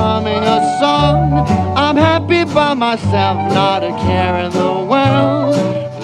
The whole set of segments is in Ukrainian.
humming a song. I'm happy by myself, not a care in the world.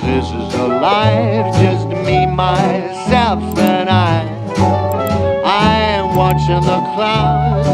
This is the life, just me, myself, and I. I am watching the clouds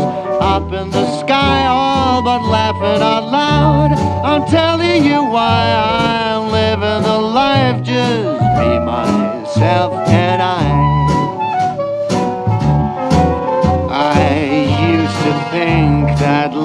up in the sky, all but laughing out loud. I'm telling you why I'm living the life, just me, myself, and I.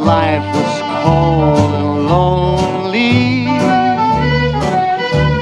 life was cold and lonely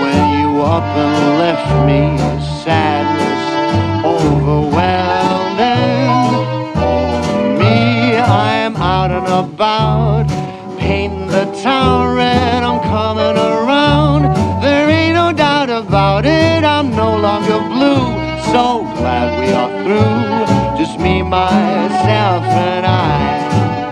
when you up and left me, sadness overwhelming. Me, I am out and about,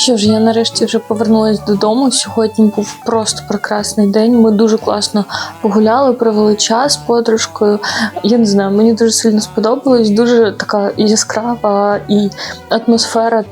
Що ж, я нарешті вже повернулася додому. Сьогодні був просто прекрасний день. Ми дуже класно погуляли, провели час з подружкою. Я не знаю, мені дуже сильно сподобалось. Дуже така яскрава і атмосфера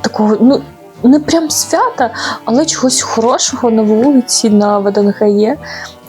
такого, ну. Не прям свята, але чогось хорошого на вулиці, на ВДНГ є.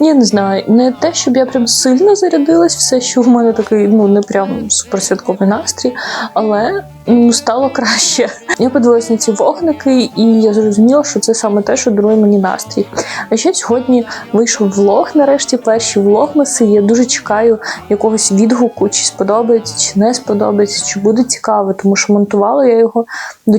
Я не знаю, не те, щоб я прям сильно зарядилась, все, що в мене такий, ну не прям суперсвятковий настрій, але ну, стало краще. Я подивилась на ці вогники, і я зрозуміла, що це саме те, що дарує мені настрій. А ще сьогодні вийшов влог, нарешті, перші влогмаси. Я дуже чекаю якогось відгуку, чи сподобається, чи не сподобається, чи буде цікаво, тому що монтувала я його до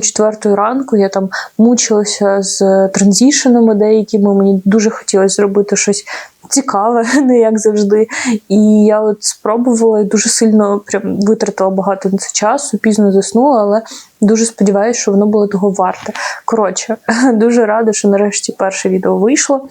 четвертої ранку. Я там мучилася з транзішенами деякими. Мені дуже хотілося зробити щось цікаве, не як завжди. І я от спробувала і дуже сильно прям витратила багато на це часу, пізно заснула, але дуже сподіваюся, що воно було того варте. Коротше, дуже рада, що нарешті перше відео вийшло.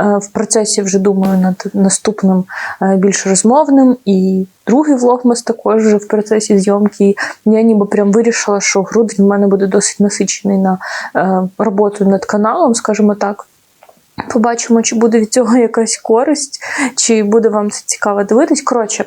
Е, В процесі вже думаю над наступним е, більш розмовним і. Другий влогмас також вже в процесі зйомки. Я ніби прям вирішила, що грудень в мене буде досить насичений на е, роботу над каналом, скажімо так. Побачимо, чи буде від цього якась користь, чи буде вам це цікаво дивитись. Коротше,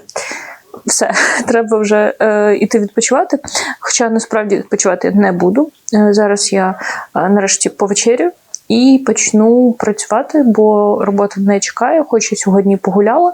все, треба вже е, іти відпочивати. Хоча насправді відпочивати не буду. Е, зараз я е, нарешті повечерю і почну працювати, бо робота не чекає, хоч я сьогодні погуляла,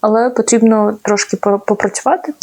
але потрібно трошки попрацювати.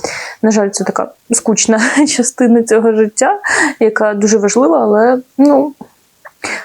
На жаль, це така скучна частина цього життя, яка дуже важлива, але ну.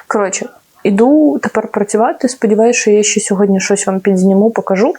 Коротше, іду тепер працювати. Сподіваюся, що я ще сьогодні щось вам підзніму, покажу.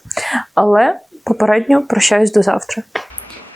Але попередньо прощаюсь до завтра.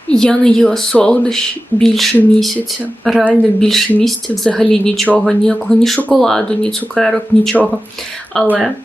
Я не їла солодощі більше місяця. Реально більше місяця взагалі нічого, ніякого, ні шоколаду, ні цукерок, нічого. Але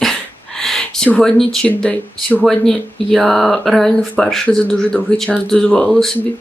сьогодні чіт-дей. Сьогодні я реально вперше за дуже довгий час дозволила собі.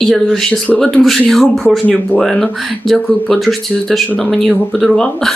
І я дуже щаслива, тому що я обожнюю Буено. Дякую подружці за те, що вона мені його подарувала.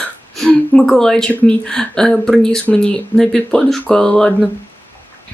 Миколайчик мій е, приніс мені не під подушку, але ладно.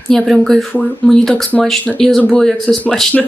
Я прям кайфую, мені так смачно. Я забула, як це смачно.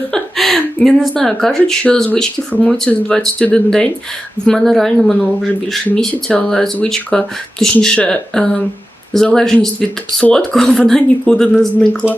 Я не знаю, кажуть, що звички формуються за 21 день. В мене реально минуло вже більше місяця, але звичка, точніше, е, залежність від солодкого, вона нікуди не зникла.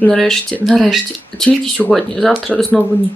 Нарешті, нарешті, тільки сьогодні, завтра знову ні.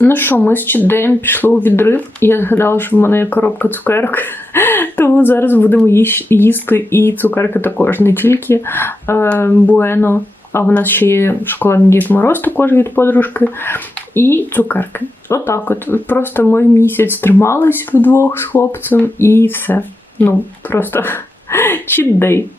Ну що, ми з Чідеєм пішли у відрив. Я згадала, що в мене є коробка цукерок. Тому зараз будемо їсти і цукерки також, не тільки е, Буено, а в нас ще є шоколадний Дід Мороз також від подружки. І цукерки. Отак от. Просто ми місяць тримались вдвох з хлопцем і все. Ну, просто чіт-дей.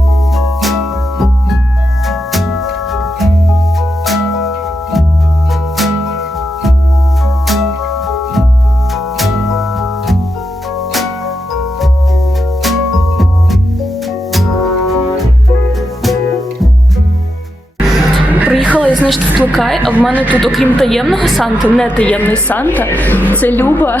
Вплекай, а в мене тут, окрім таємного Санти, не таємний Санта. Це Люба.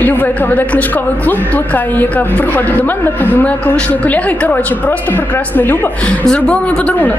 Люба, яка веде книжковий клуб плекає, яка приходить до мене на клубі, моя колишня колега. І коротше, просто прекрасна Люба зробила мені подарунок.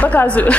Показую.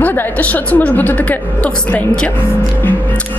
Вгадайте, що це може бути таке товстеньке.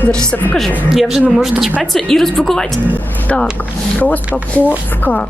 Зараз все покажу. Я вже не можу дочекатися і розпакувати. Так, розпаковка.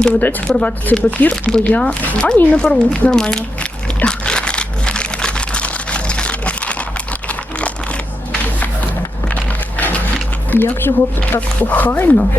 Доведеться порвати цей папір, бо я. А, ні, не порву. Нормально. Як його так охайно?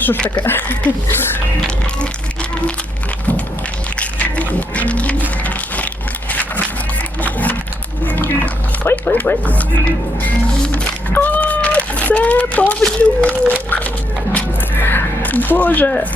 Що ж таке? Ой, ой, ой. А, це Павлюк. Боже.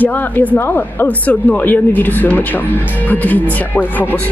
Я, я знала, але все одно я не вірю своїм очам. Подивіться, ой, фокус.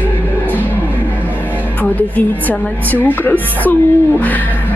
Подивіться на цю красу.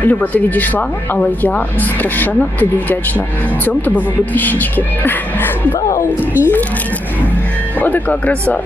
Люба, ти відійшла, але я страшенно тобі вдячна. Цьому тебе в обидві щічки. Вау! І отака краса.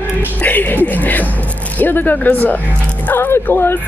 І отака краса. А, клас!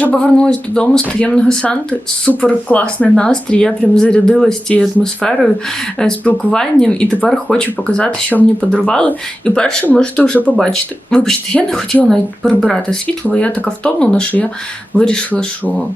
Вже повернулась додому з таємного Санти. Супер класний настрій. Я прям зарядилась тією атмосферою, е, спілкуванням, і тепер хочу показати, що мені подарували. І перше можете вже побачити. Вибачте, я не хотіла навіть перебирати світло, я така втомлена, що я вирішила, що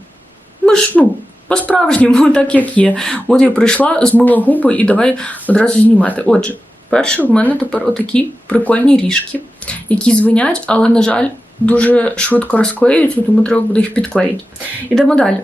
ми ж ну. По-справжньому, так як є. От я прийшла, змила губи і давай одразу знімати. Отже, перше, в мене тепер отакі прикольні ріжки, які звенять, але, на жаль, дуже швидко розклеюються, тому треба буде їх підклеїти. Ідемо далі.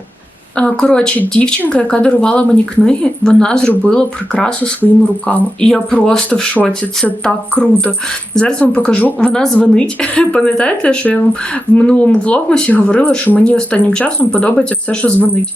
Е, Коротше, дівчинка, яка дарувала мені книги, вона зробила прикрасу своїми руками. І я просто в шоці. Це так круто. Зараз вам покажу. Вона дзвонить. Пам'ятаєте, що я вам в минулому влогмасі говорила, що мені останнім часом подобається все, що дзвонить.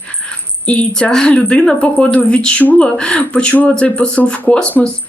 І ця людина, походу, відчула, почула цей посил в космос.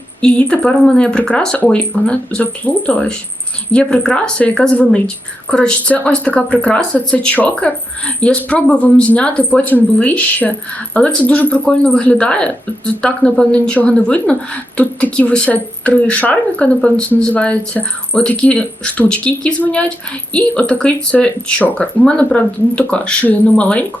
І тепер у мене є прикраса. Ой, вона заплуталась. Є прикраса, яка дзвонить. Коротше, це ось така прикраса, це чокер. Я спробую вам зняти потім ближче, але це дуже прикольно виглядає. Так, напевно, нічого не видно. Тут такі висять три шарника, напевно, це називається. Отакі штучки, які дзвонять, і отакий це чокер. У мене, правда, ну така шия не маленька,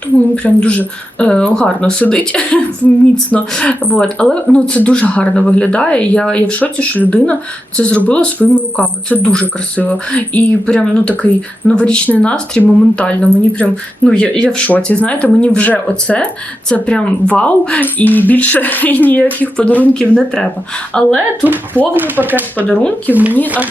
тому він прям дуже е, гарно сидить, міцно. Вот. Але ну, це дуже гарно виглядає. Я, я в шоці, що людина це зробила своїми руками. Це дуже красиво. І прям ну такий новорічний настрій моментально. Мені прям ну я, я в шоці. Знаєте, мені вже оце це прям вау, і більше ніяких подарунків не треба. Але тут повний пакет подарунків, мені аж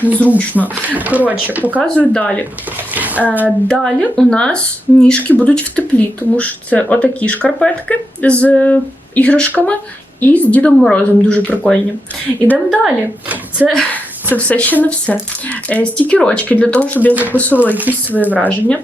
незручно. Коротше, показую далі. Е, далі у нас ніжки будуть в теплі, тому що це отакі шкарпетки з іграшками і з Дідом Морозом дуже прикольні. Ідемо далі. Це, це все ще не все. Е, стікерочки для того, щоб я записувала якісь свої враження.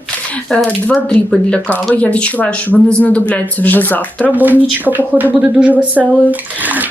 Е, два дріпи для кави. Я відчуваю, що вони знадобляться вже завтра, бо нічка, походу, буде дуже веселою.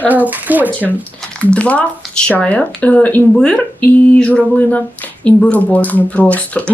Е, потім два чая, імбир і журавлина. Імбир обожнюю просто.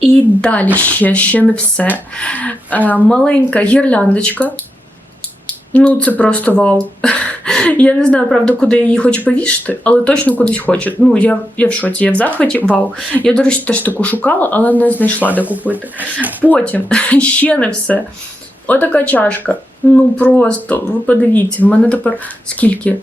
І далі ще, ще не все. Маленька гірляндочка. Ну, це просто вау. Я не знаю, правда, куди я її хочу повішати, але точно кудись хочу. Ну, я, я в шоці, я в захваті. Вау. Я, до речі, теж таку шукала, але не знайшла де купити. Потім ще не все. Отака чашка. Ну просто, ви подивіться, в мене тепер скільки?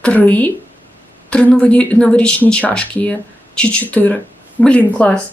Три? Три новорі- новорічні чашки є. Чи чотири? Блін, клас.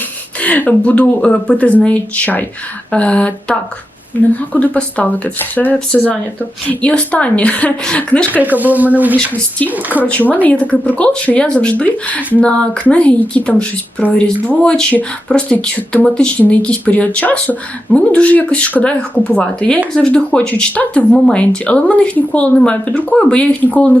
Буду е, пити з неї чай. Е, так, Нема куди поставити, все, все зайнято. І останнє книжка, яка була в мене у вішлісті. Коротше, у мене є такий прикол, що я завжди на книги, які там щось про Різдво, чи просто якісь тематичні на якийсь період часу, мені дуже якось шкода їх купувати. Я їх завжди хочу читати в моменті, але в мене їх ніколи немає під рукою, бо я їх ніколи не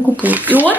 купую. І от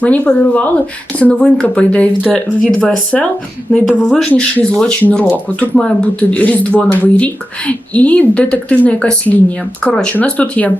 мені подарували це новинка, по ідеї, від, ВСЛ, найдивовижніший злочин року. Тут має бути Різдво Новий рік і детективна якась лінія. Коротше, у нас тут є.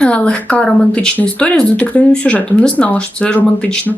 Е, Легка романтична історія з детективним сюжетом. Не знала, що це романтично.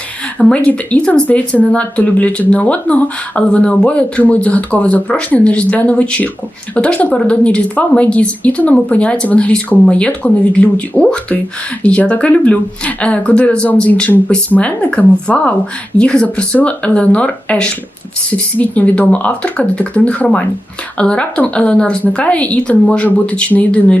Мегі та Ітан, здається, не надто люблять одне одного, але вони обоє отримують загадкове запрошення на різдвяну вечірку. Отож, напередодні Різдва Мегі з Ітаном опиняються в англійському маєтку на відлюді. Ух ти! Я таке люблю. Е, Куди разом з іншими письменниками, вау, їх запросила Елеонор Ешлі, всесвітньо відома авторка детективних романів. Але раптом Елеонор зникає, і Ітан може бути чи не єдиною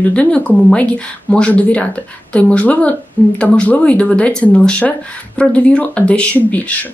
людиною, кому Мегі може довіряти. Та й можливо, та можливо, їй доведеться не лише про довіру, а дещо більше.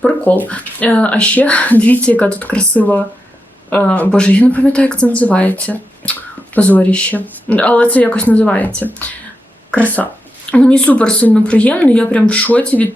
Прикол. Е, а ще дивіться, яка тут красива. Е, Боже, я не пам'ятаю, як це називається. Позоріще. Але це якось називається. Краса. Мені супер сильно приємно, я прям в шоці від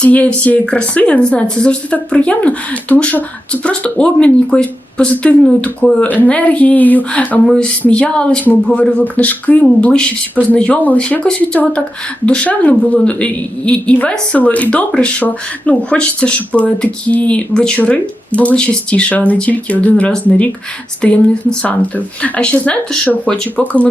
цієї всієї краси. Я не знаю, це завжди так приємно, тому що це просто обмін якоюсь позитивною такою енергією. Ми сміялись, ми обговорювали книжки, ми ближче всі познайомилися. Якось від цього так душевно було і, і, весело, і добре, що ну, хочеться, щоб такі вечори були частіше, а не тільки один раз на рік з таємним Сантою. А ще знаєте, що я хочу? Поки ми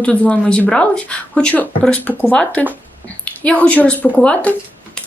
тут з вами зібрались, хочу розпакувати. Я хочу розпакувати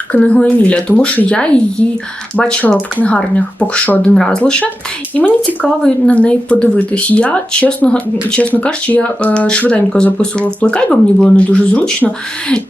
книгу Еміля, тому що я її бачила в книгарнях поки що один раз лише, і мені цікаво на неї подивитись. Я, чесно, чесно кажучи, я е, швиденько записувала в плекай, бо мені було не дуже зручно.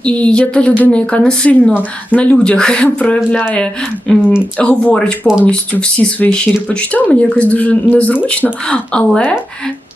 І я та людина, яка не сильно на людях проявляє, м, говорить повністю всі свої щирі почуття, мені якось дуже незручно, але.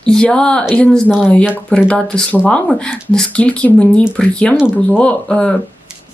Я, я не знаю, як передати словами, наскільки мені приємно було е,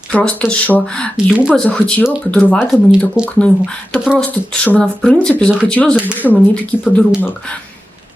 просто, що Люба захотіла подарувати мені таку книгу. Та просто, що вона, в принципі, захотіла зробити мені такий подарунок.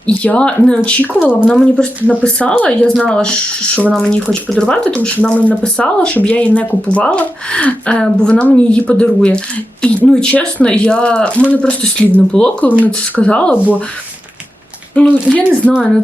Я не очікувала, вона мені просто написала. Я знала, що вона мені хоче подарувати, тому що вона мені написала, щоб я її не купувала, е, бо вона мені її подарує. І ну і чесно, я в мене просто слів не було, коли вона це сказала, бо ну я не знаю. Ну,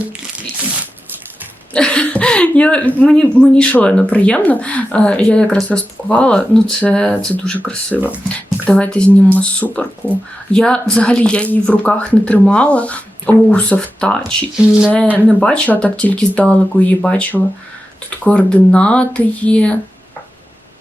я, мені, мені шалено приємно. Е, Я якраз розпакувала. Ну, це, це дуже красиво. Так, давайте знімемо суперку. Я взагалі я її в руках не тримала. О, софтачі. Не, не бачила, так тільки здалеку її бачила. Тут координати є.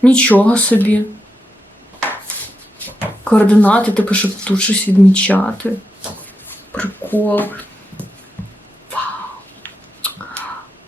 Нічого собі. Координати, типу, щоб тут щось відмічати. Прикол.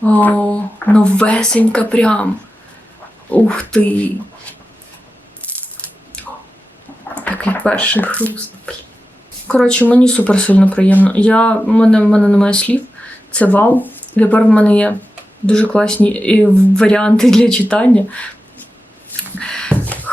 О, новесенька прям. Ух ти. Такий перший хруст. Коротше, мені супер сильно приємно. Я, в мене, в мене немає слів. Це вау. Тепер в мене є дуже класні е, варіанти для читання.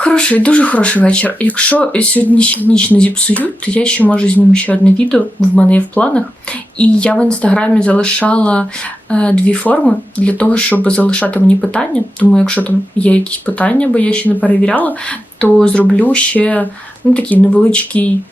Хороший, дуже хороший вечір. Якщо сьогодні ще ніч не зіпсують, то я ще можу зніму ще одне відео. В мене є в планах. І я в інстаграмі залишала е, дві форми для того, щоб залишати мені питання. Тому, якщо там є якісь питання, бо я ще не перевіряла, то зроблю ще ну, такий невеличкий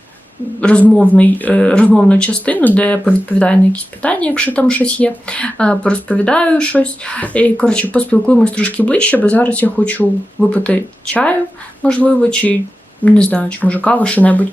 розмовний, е, розмовну частину, де повідповідаю на якісь питання, якщо там щось є, е, порозповідаю щось. І, коротше, поспілкуємось трошки ближче, бо зараз я хочу випити чаю, можливо, чи не знаю, чи може каву, що-небудь,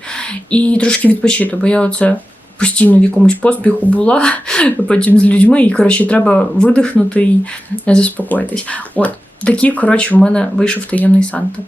і трошки відпочити, бо я оце. Постійно в якомусь поспіху була, потім з людьми, і коротше, треба видихнути і заспокоїтись. От, такий, коротше, в мене вийшов таємний Санта.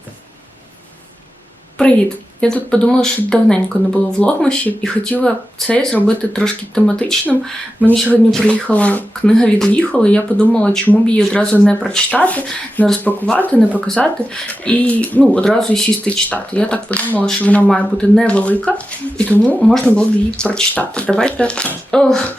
Привіт! Я тут подумала, що давненько не було влогмашів і хотіла це зробити трошки тематичним. Мені сьогодні приїхала книга від Віхола, і я подумала, чому б її одразу не прочитати, не розпакувати, не показати і ну, одразу сісти читати. Я так подумала, що вона має бути невелика, і тому можна було б її прочитати. Давайте. Ох,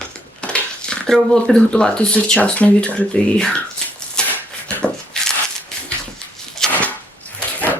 треба було підготуватись завчасно відкрити її.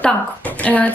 Так,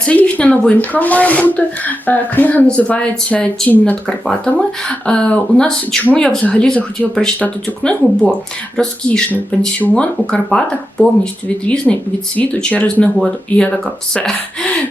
Це їхня новинка має бути. Е, Книга називається Тінь над Карпатами. Е, У нас чому я взагалі захотіла прочитати цю книгу? Бо розкішний пансіон у Карпатах повністю відрізаний від світу через негоду. І я така, все.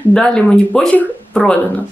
Далі мені пофіг. Продано.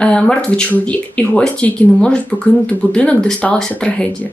Е, Мертвий чоловік і гості, які не можуть покинути будинок, де сталася трагедія.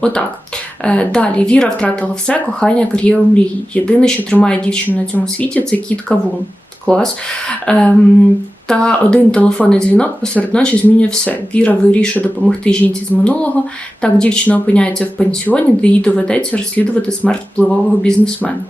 Отак. Е, Далі Віра втратила все, кохання, кар'єру мрії. Єдине, що тримає дівчину на цьому світі, це кіт Кавун. Клас. Ем, та один телефонний дзвінок посеред ночі змінює все. Віра вирішує допомогти жінці з минулого. Так дівчина опиняється в пансіоні, де їй доведеться розслідувати смерть впливового бізнесмена.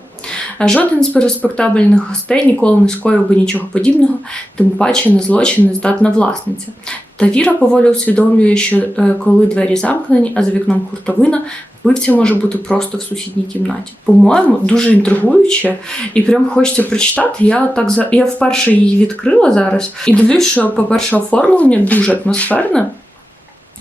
Жоден з респектабельних гостей ніколи не скоїв би нічого подібного, тим паче на злочин не здатна власниця. Та Віра поволі усвідомлює, що е, коли двері замкнені, а за вікном хуртовина, вбивця може бути просто в сусідній кімнаті. По-моєму, дуже інтригуюче, і прям хочеться прочитати. Я так за я вперше її відкрила зараз і дивлюсь, що, по-перше, оформлення дуже атмосферне.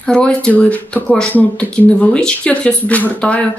Розділи також ну, такі невеличкі, от я собі гортаю.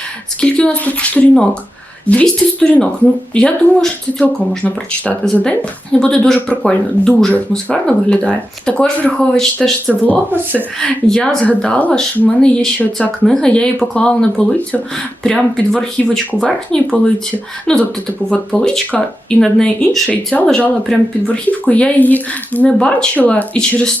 Скільки у нас тут сторінок? 200 сторінок. Ну, я думаю, що це цілком можна прочитати за день. І буде дуже прикольно, дуже атмосферно виглядає. Також, враховуючи те, що це влогмаси, я згадала, що в мене є ще оця книга, я її поклала на полицю, прямо під верхівочку верхньої полиці. Ну, тобто, типу, от поличка, і над нею інша, і ця лежала прямо під верхівкою. Я її не бачила, і через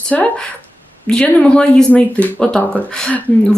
це я не могла її знайти. Отак от.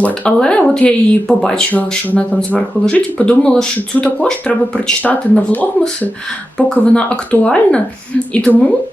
От. Але от я її побачила, що вона там зверху лежить, і подумала, що цю також треба прочитати на влогмаси, поки вона актуальна. І тому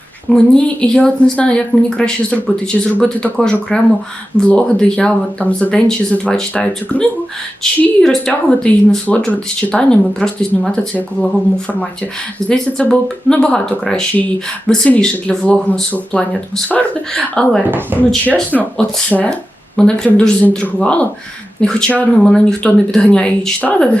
мені, я от не знаю, як мені краще зробити. Чи зробити також окремо влог, де я от там за день чи за два читаю цю книгу, чи розтягувати її, насолоджуватись читанням і просто знімати це як у влоговому форматі. Здається, це було б набагато краще і веселіше для влогмасу в плані атмосфери. Але, ну чесно, оце мене прям дуже заінтригувало. І хоча ну, мене ніхто не підганяє її читати,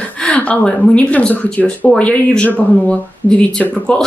але мені прям захотілося. О, я її вже погнула. Дивіться, прикол.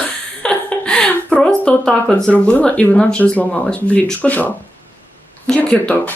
Просто отак от зробила, і вона вже зламалась. Блін, шкода. Як я так?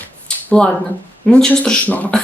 Ладно, нічого страшного.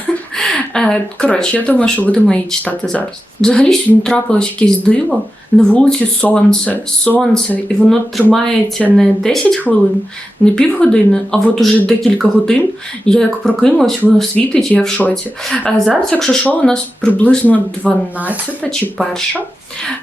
Е, Коротше, я думаю, що будемо її читати зараз. Взагалі сьогодні трапилось якесь диво. На вулиці сонце, сонце, і воно тримається не 10 хвилин, не півгодини, а от уже декілька годин. Я як прокинулась, воно світить, і я в шоці. Е, Зараз, якщо що, у нас приблизно 12 чи перша.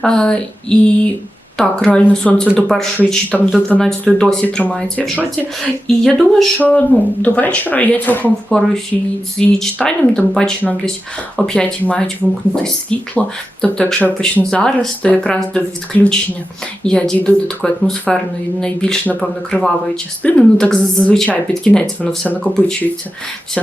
Е, І так, реально сонце до першої чи там до 12 досі тримається в шоці. І я думаю, що ну, до вечора я цілком впораюсь з її читанням, тим паче нам десь о 5 мають вимкнути світло. Тобто, якщо я почну зараз, то якраз до відключення я дійду до такої атмосферної, найбільш, напевно, кривавої частини. Ну так зазвичай під кінець воно все накопичується, вся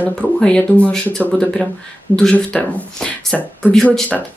напруга. І я думаю, що це буде прям дуже в тему. Все, побігла читати.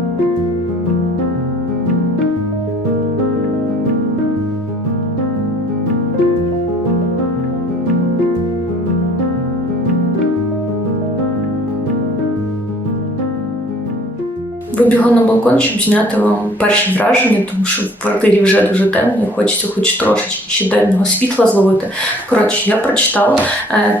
Вибігла на балкон, щоб зняти вам перші враження, тому що в квартирі вже дуже темно, і хочеться хоч трошечки ще денного світла зловити. Коротше, я прочитала е,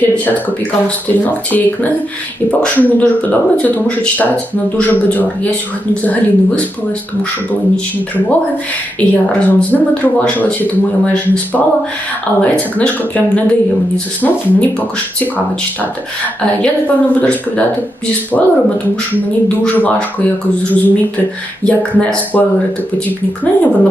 50. 50 копійками сторінок цієї книги, і поки що мені дуже подобається, тому що читається воно дуже бадьоро. Я сьогодні взагалі не виспалась, тому що були нічні тривоги, і я разом з ними тривожилася, тому я майже не спала. Але ця книжка прям не дає мені заснути, мені поки що цікаво читати. Е, Я напевно буду розповідати зі спойлерами, тому що мені дуже важко якось зрозуміти, як не спойлерити подібні книги. Вона,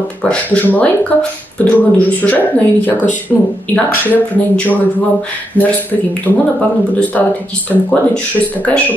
по-перше, дуже маленька, по-друге, дуже сюжетна, і якось ну інакше я про неї нічого вам не розповім. Тому, напевно, буду ставити якісь там коди чи щось таке, щоб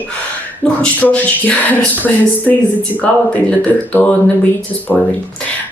ну, хоч трошечки розповісти і зацікавити для тих, хто не боїться спойлерів.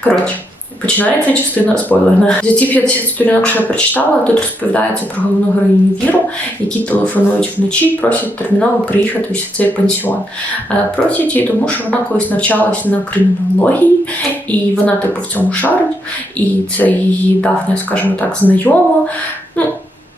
Коротше. Починається частина спойлерна. За ці 50 сторінок, що я прочитала, тут розповідається про головну героїню Віру, які телефонують вночі, просять терміново приїхати ось в цей пансіон. Е, Просять її, тому що вона колись навчалася на кримінології, і вона, типу, в цьому шарить. І це її давня, скажімо так, знайома. Ну,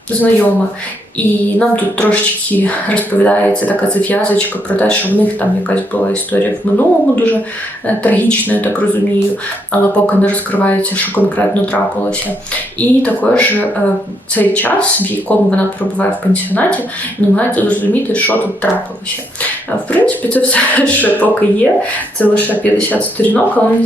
знайома. І нам тут трошечки розповідається така зав'язочка про те, що в них там якась була історія в минулому, дуже е, трагічна, я так розумію, але поки не розкривається, що конкретно трапилося. І також е, цей час, в якому вона перебуває в пансіонаті, намагається зрозуміти, що тут трапилося. Е, В принципі, це все ще поки є. Це лише 50 сторінок, але мені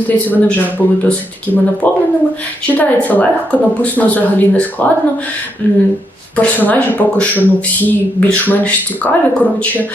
здається, вони вже були досить такими наповненими. Читається легко, написано взагалі не складно. Персонажі поки що ну, всі більш-менш цікаві. Коротше,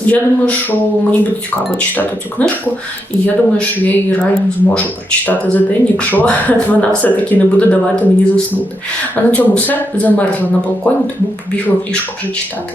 я думаю, що мені буде цікаво читати цю книжку, і я думаю, що я її реально зможу прочитати за день, якщо вона все-таки не буде давати мені заснути. А на цьому все замерзла на балконі, тому побігла в ліжко вже читати.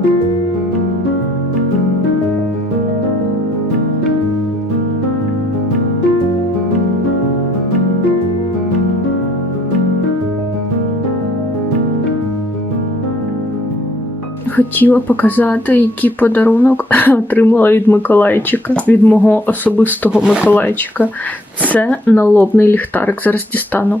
Хотіла показати, який подарунок отримала від Миколайчика, від мого особистого Миколайчика. Це налобний ліхтарик. Зараз дістану.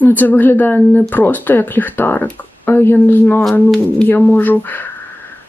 Ну, це виглядає не просто як ліхтарик. А я не знаю, ну я можу.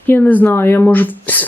Я не знаю, я можу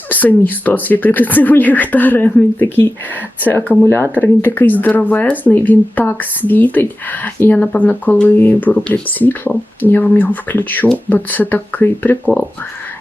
все місто освітити цим ліхтарем. Він такий, це акумулятор, він такий здоровезний, він так світить. І я, напевно, коли вироблять світло, я вам його включу, бо це такий прикол.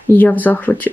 Я в захваті.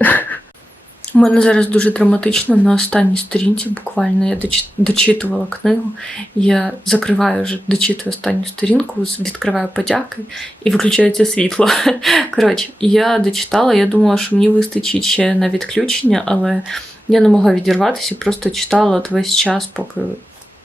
У мене зараз дуже драматично на останній сторінці. Буквально я дочитувала книгу. Я закриваю вже дочитую останню сторінку, відкриваю подяки і виключається світло. Коротше, я дочитала, я думала, що мені вистачить ще на відключення, але я не могла відірватися, просто читала весь час, поки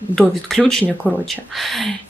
до відключення, коротше.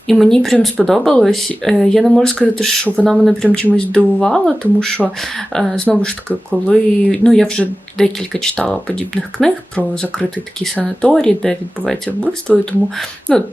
І мені прям сподобалось. Е, Я не можу сказати, що вона мене прям чимось здивувала, тому що е, знову ж таки, коли ну я вже декілька читала подібних книг про закритий такий санаторій, де відбувається вбивство, і тому ну.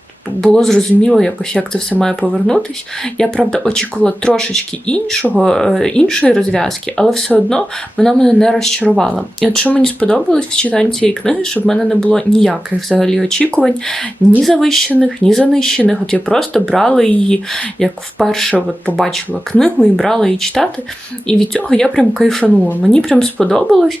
Було зрозуміло якось, як це все має повернутись. Я правда очікувала трошечки іншого, е, іншої розв'язки, але все одно вона мене не розчарувала. І от що мені сподобалось в читанні цієї книги, щоб в мене не було ніяких взагалі очікувань, ні завищених, ні занищених. От я просто брала її, як вперше от побачила книгу і брала її читати. І від цього я прям кайфанула. Мені прям сподобалось,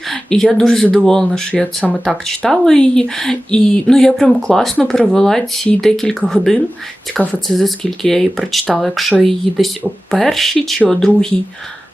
і я дуже задоволена, що я саме так читала її. І ну я прям класно провела ці декілька годин. Цікаво, це за скільки я її прочитала, якщо її десь о першій чи о другій.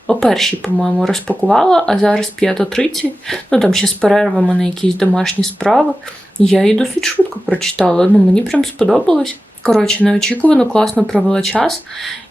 О першій, по-моєму, розпакувала, а зараз 5.30. Ну там ще з перервами на якісь домашні справи. Я її досить швидко прочитала. Ну, мені прям сподобалось. Коротше, неочікувано класно провела час,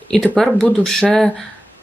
і тепер буду вже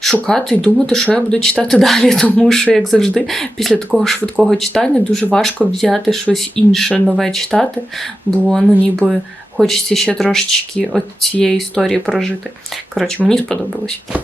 шукати і думати, що я буду читати далі, тому що, як завжди, після такого швидкого читання дуже важко взяти щось інше нове читати, бо ну ніби хочеться ще трошечки от цієї історії прожити. Коротше, мені сподобалось.